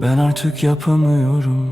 Ben artık yapamıyorum.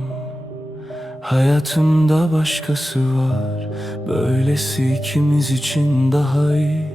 Hayatımda başkası var. Böylesi ikimiz için daha iyi.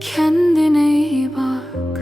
Kendine iyi bak.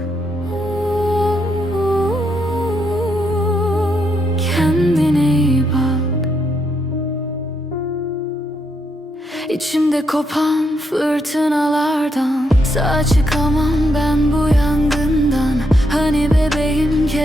Kendine iyi bak. İçimde kopan fırtınalardan Sağ çıkamam ben bu bebeğim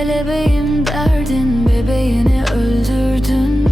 kelebeğim derdin Bebeğini öldürdün.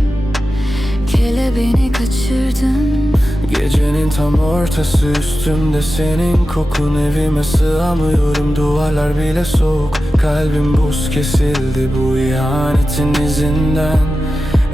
Kelebeğini kaçırdın. Gecenin tam ortası üstümde senin kokun Evime sığamıyorum. Duvarlar bile soğuk Kalbim buz kesildi bu ihanetin izinden.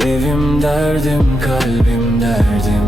Evim derdim kalbim derdim.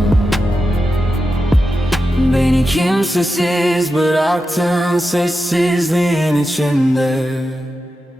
Beni kimsesiz bıraktın sessizliğin içinde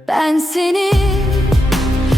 Ben seni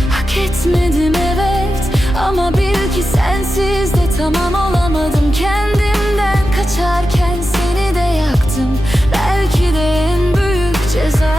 hak etmedim evet. Ama bil ki sensiz de tamam olamadım. Kendimden kaçarken seni de yaktım. Belki de en büyük ceza.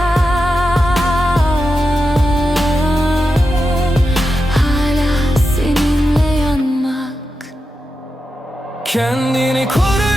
Hala seninle yanmak. Kendini koruyordun,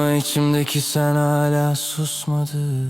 Ama içimdeki sen hala susmadı